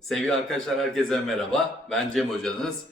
Sevgili arkadaşlar herkese merhaba. Ben Cem hocanız.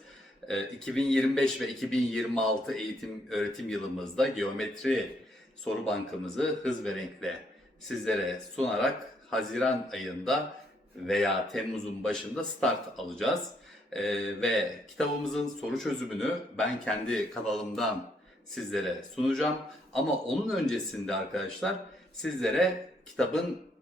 Ee, 2025 ve 2026 eğitim öğretim yılımızda geometri soru bankamızı hız ve renkle sizlere sunarak Haziran ayında veya Temmuz'un başında start alacağız. Ee, ve kitabımızın soru çözümünü ben kendi kanalımdan sizlere sunacağım. Ama onun öncesinde arkadaşlar sizlere kitabın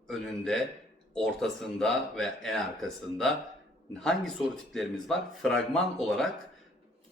önünde, ortasında ve en arkasında hangi soru tiplerimiz var? Fragman olarak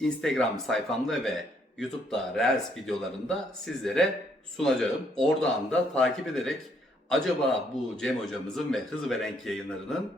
Instagram sayfamda ve YouTube'da Reels videolarında sizlere sunacağım. Oradan da takip ederek acaba bu Cem hocamızın ve Hız ve Renk yayınlarının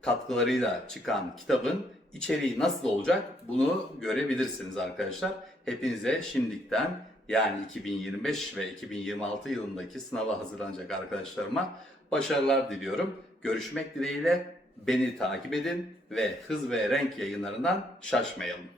katkılarıyla çıkan kitabın içeriği nasıl olacak bunu görebilirsiniz arkadaşlar. Hepinize şimdiden yani 2025 ve 2026 yılındaki sınava hazırlanacak arkadaşlarıma başarılar diliyorum. Görüşmek dileğiyle beni takip edin ve hız ve renk yayınlarından şaşmayalım.